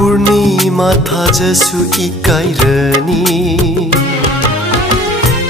पूर्णिमा था जसु इकाई रनी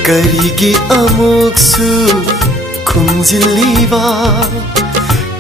करिगी अमुक सु खुंजिलीवा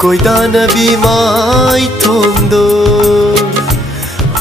कोई दानवी माई थोंदो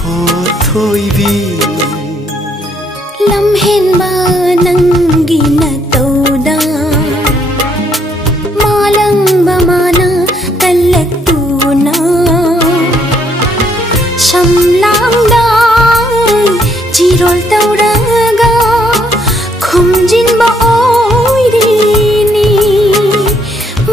हो थोई भी लम्हेन बा नंगी ना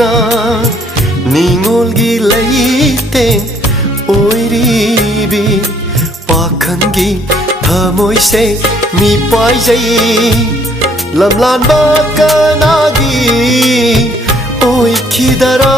wana ningolgi leite oiribi pakhangi thamoi se mi pai jai lamlan ba kanagi oi khidara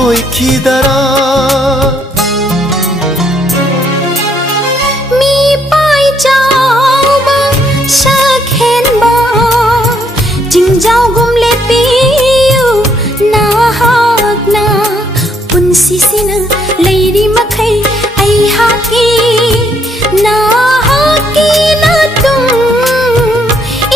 oi khidara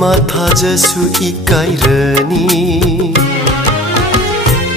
माथा जसु इकाइरनी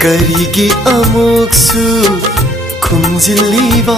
करिगी अमुक्सु खुम्जिल्लीवा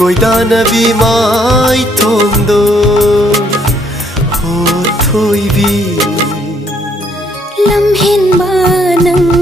कोइदानवी माइ थोंदो हो थोइबी लम्हिन बानंग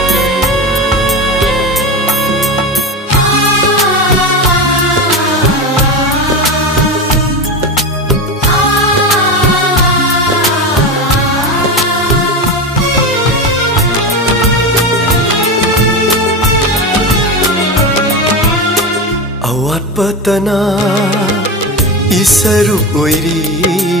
ಇಸರು ಈಶರು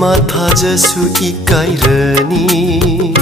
माथा जसु इकाइ रनी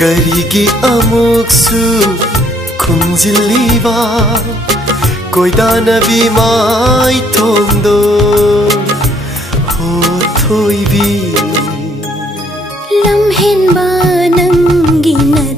करिगी अमुक सु खुमजिलीवा कोइ दानवी माइ थोंदो हो थोइबी लम्हेन बा नंगी नर